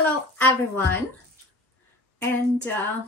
Hello everyone and uh,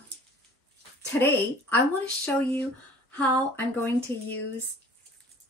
today I want to show you how I'm going to use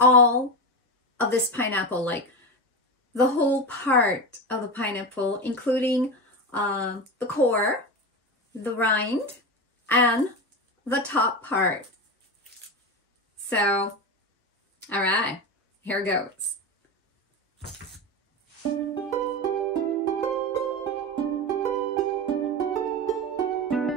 all of this pineapple like the whole part of the pineapple including uh, the core, the rind, and the top part. So, all right, here goes.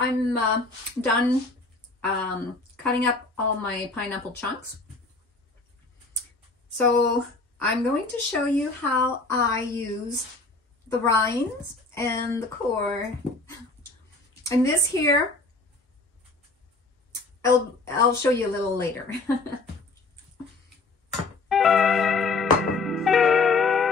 I'm uh, done um, cutting up all my pineapple chunks. So I'm going to show you how I use the rinds and the core. And this here, I'll, I'll show you a little later.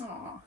Aww.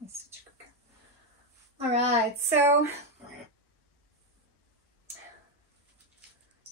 He's such a good girl. All right, so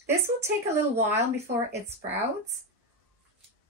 this will take a little while before it sprouts.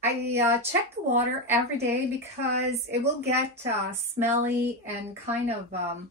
I uh, check the water every day because it will get uh, smelly and kind of um,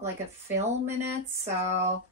like a film in it. So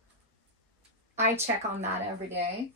I check on that every day.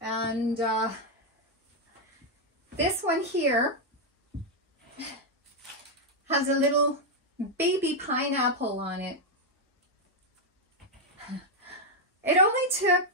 And uh, this one here has a little baby pineapple on it. It only took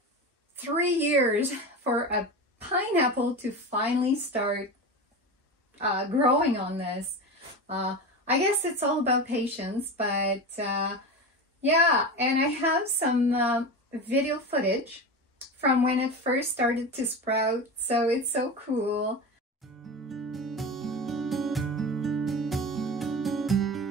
three years for a pineapple to finally start uh, growing on this. Uh, I guess it's all about patience, but uh, yeah, and I have some uh, video footage from when it first started to sprout, so it's so cool.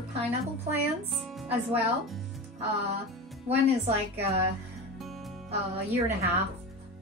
pineapple plants as well. Uh, one is like a, a, year and a half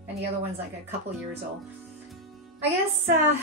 and the other one's like a couple years old. I guess uh,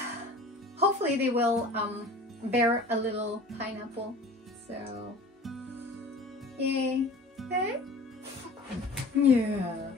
hopefully they will um, bear a little pineapple. So, yay. Okay. Yeah.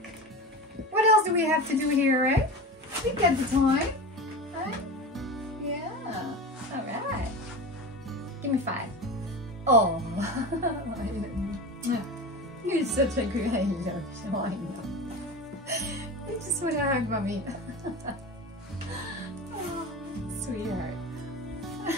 What else do we have to do here, right? We get the time, right? Yeah. All right. Give me five. Oh, you're such a great love, Sean. You just want to hug mommy. oh, sweetheart.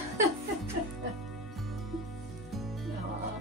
oh.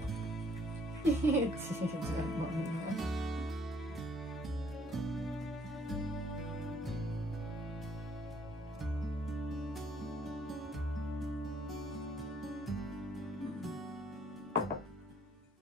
you did, mommy.